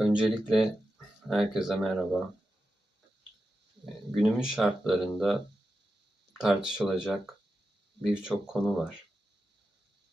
Öncelikle herkese merhaba. Ee, Günümüz şartlarında tartışılacak birçok konu var.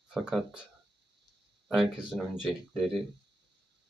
Fakat herkesin öncelikleri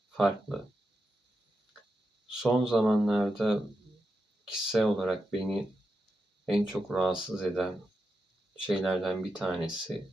farklı. Son zamanlarda kişisel olarak beni en çok rahatsız eden şeylerden bir tanesi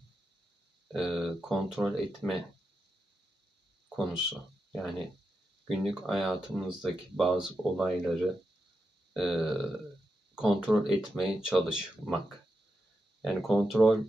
e, kontrol etme konusu. Yani günlük hayatımızdaki bazı olayları e, kontrol etmeye çalışmak. Yani kontrol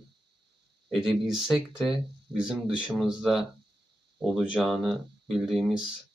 edebilsek de bizim dışımızda olacağını bildiğimiz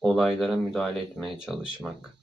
olaylara müdahale etmeye çalışmak.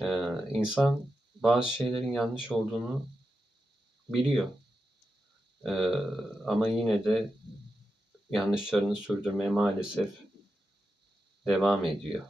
Ee, insan bazı şeylerin yanlış olduğunu biliyor. Ee, ama yine de yanlışlarını sürdürmeye maalesef devam ediyor.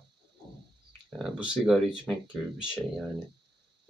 Ee, bu sigara içmek gibi bir şey yani.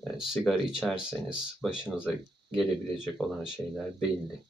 Ee, sigara içerseniz başınıza gelebilecek olan şeyler belli.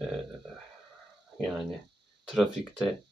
Ee, yani trafikte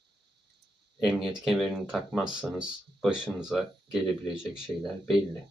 emniyet kemerini takmazsanız başınıza gelebilecek şeyler belli.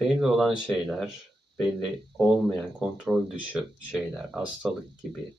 belli olan şeyler, belli olmayan kontrol dışı şeyler, hastalık gibi,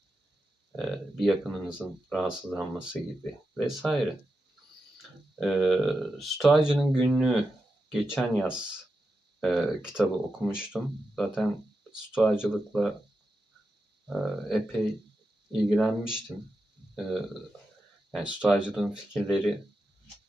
e, bir yakınınızın rahatsızlanması gibi vesaire. E, Stoacı'nın günlüğü geçen yaz e, kitabı okumuştum. Zaten Stoacılıkla e, epey ilgilenmiştim. E, yani Stoacılığın fikirleri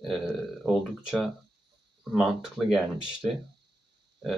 e, oldukça mantıklı gelmişti. E,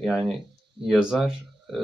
yani yazar e,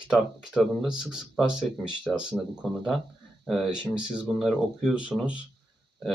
kitap kitabında sık sık bahsetmişti aslında bu konudan. E, şimdi siz bunları okuyorsunuz. E,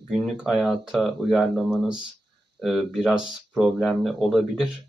günlük hayata uyarlamanız e, biraz problemli olabilir.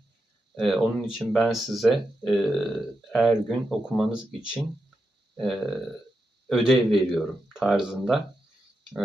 E, onun için ben size e, her gün okumanız için e, ödev veriyorum tarzında. E,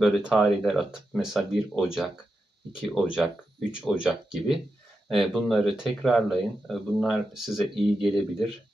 böyle tarihler atıp mesela 1 Ocak, 2 Ocak, 3 Ocak gibi e, bunları tekrarlayın. E, bunlar size iyi gelebilir.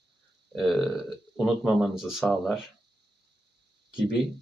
E, unutmamanızı sağlar gibi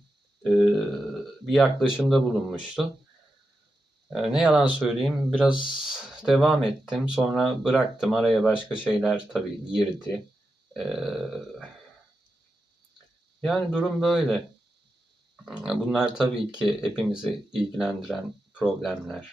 bir yaklaşımda bulunmuştu. Ne yalan söyleyeyim biraz devam ettim. Sonra bıraktım. Araya başka şeyler tabii girdi. Yani durum böyle. Bunlar tabii ki hepimizi ilgilendiren problemler,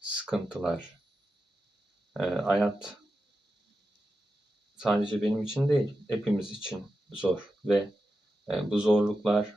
sıkıntılar, e, hayat sadece benim için değil, hepimiz için zor ve e, bu zorluklar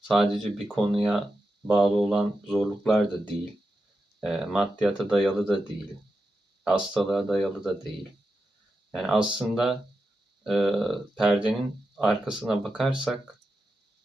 sadece bir konuya bağlı olan zorluklar da değil, e, maddiyata dayalı da değil, hastalığa dayalı da değil. Yani aslında e, perdenin arkasına bakarsak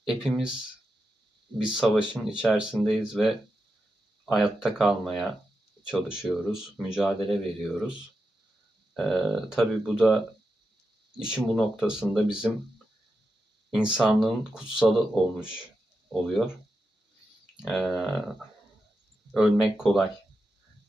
hepimiz bir savaşın içerisindeyiz ve hayatta kalmaya, çalışıyoruz, mücadele veriyoruz. Ee, tabii bu da işin bu noktasında bizim insanlığın kutsalı olmuş oluyor. Ee, ölmek kolay.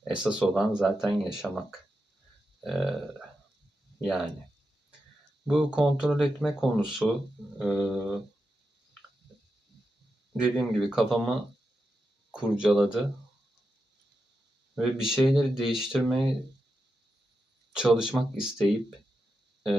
Esas olan zaten yaşamak. Ee, yani. Bu kontrol etme konusu e, dediğim gibi kafamı kurcaladı ve bir şeyleri değiştirmeye çalışmak isteyip e,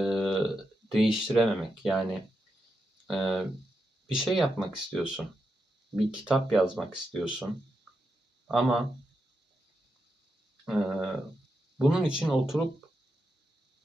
değiştirememek. Yani e, bir şey yapmak istiyorsun. Bir kitap yazmak istiyorsun. Ama e, bunun için oturup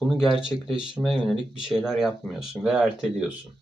bunu gerçekleştirmeye yönelik bir şeyler yapmıyorsun ve erteliyorsun.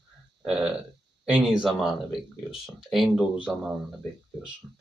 E, en iyi zamanı bekliyorsun. En dolu zamanını bekliyorsun.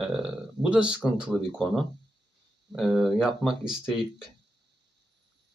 Ee, bu da sıkıntılı bir konu. Ee, yapmak isteyip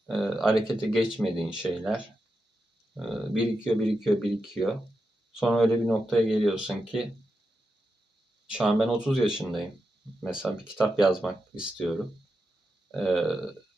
e, harekete geçmediğin şeyler e, birikiyor, birikiyor, birikiyor. Sonra öyle bir noktaya geliyorsun ki şu an ben 30 yaşındayım. Mesela bir kitap yazmak istiyorum. Ee,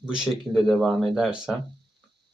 bu şekilde devam edersem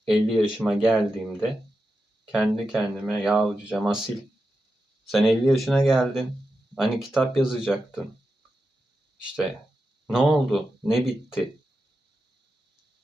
50 yaşıma geldiğimde kendi kendime ya hocam asil sen 50 yaşına geldin. Hani kitap yazacaktın. İşte ne oldu? Ne bitti?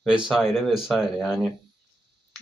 Vesaire vesaire. Yani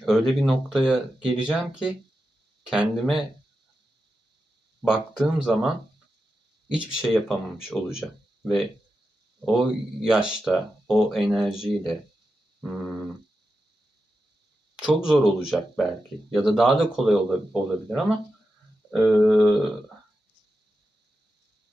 öyle bir noktaya geleceğim ki kendime baktığım zaman hiçbir şey yapamamış olacağım. Ve o yaşta, o enerjiyle hmm, çok zor olacak belki. Ya da daha da kolay olabilir ama e,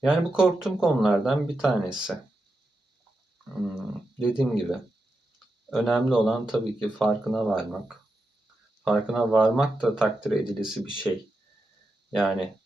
yani bu korktuğum konulardan bir tanesi. Hmm, dediğim gibi önemli olan tabii ki farkına varmak. Farkına varmak da takdir edilisi bir şey. Yani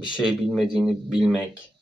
bir şey bilmediğini bilmek.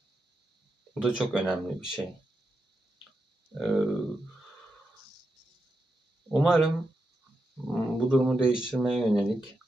Bu da çok önemli bir şey. E, umarım bu durumu değiştirmeye yönelik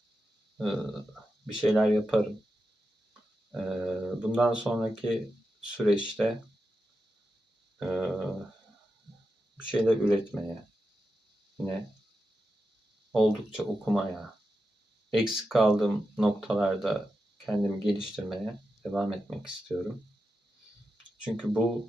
e, bir şeyler yaparım. E, bundan sonraki süreçte e, bir şeyler üretmeye, yine oldukça okumaya, eksik kaldığım noktalarda kendimi geliştirmeye devam etmek istiyorum. Çünkü bu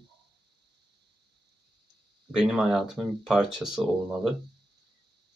benim hayatımın bir parçası olmalı.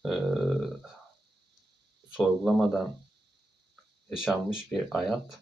Ee, sorgulamadan yaşanmış bir hayat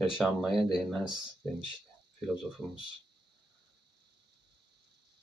yaşanmaya değmez demişti filozofumuz.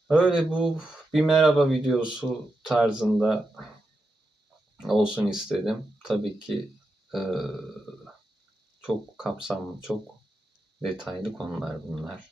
Öyle bu bir merhaba videosu tarzında olsun istedim. Tabii ki e, çok kapsamlı, çok detaylı konular bunlar.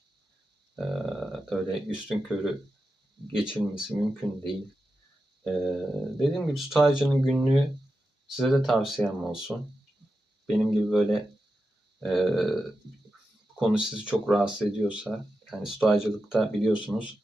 E, öyle üstün körü geçilmesi mümkün değil. E, dediğim gibi Stoacı'nın günlüğü size de tavsiyem olsun. Benim gibi böyle e, konu sizi çok rahatsız ediyorsa yani stoacılıkta biliyorsunuz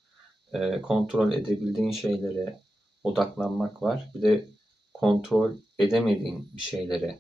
e, kontrol edebildiğin şeylere odaklanmak var. Bir de kontrol edemediğin bir şeylere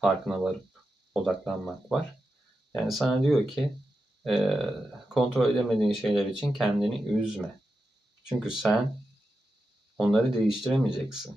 farkına varıp odaklanmak var. Yani sana diyor ki e, kontrol edemediğin şeyler için kendini üzme. Çünkü sen onları değiştiremeyeceksin.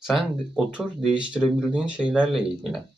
Sen otur değiştirebildiğin şeylerle ilgilen.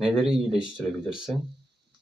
Neleri iyileştirebilirsin?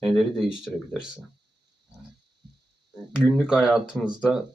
Neleri değiştirebilirsin? Günlük hayatımızda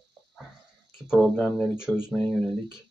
ki problemleri çözmeye yönelik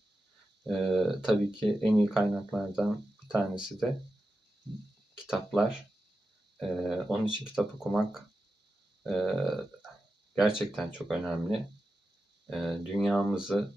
e, tabii ki en iyi kaynaklardan bir tanesi de kitaplar. E, onun için kitap okumak e, gerçekten çok önemli. E, dünyamızı,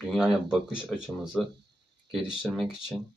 dünyaya bakış açımızı geliştirmek için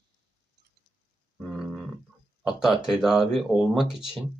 hmm, hatta tedavi olmak için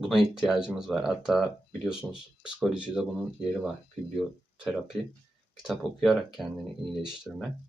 buna ihtiyacımız var. Hatta biliyorsunuz psikolojide bunun yeri var. Biblioterapi. Kitap okuyarak kendini iyileştirme.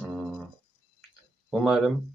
Hmm. Umarım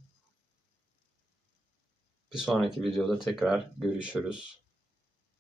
bir sonraki videoda tekrar görüşürüz.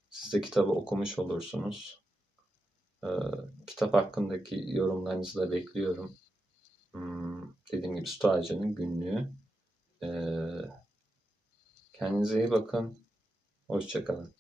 Siz de kitabı okumuş olursunuz. Ee, kitap hakkındaki yorumlarınızı da bekliyorum. Hmm, dediğim gibi Stoacı'nın günlüğü. Ee, kendinize iyi bakın. Hoşçakalın.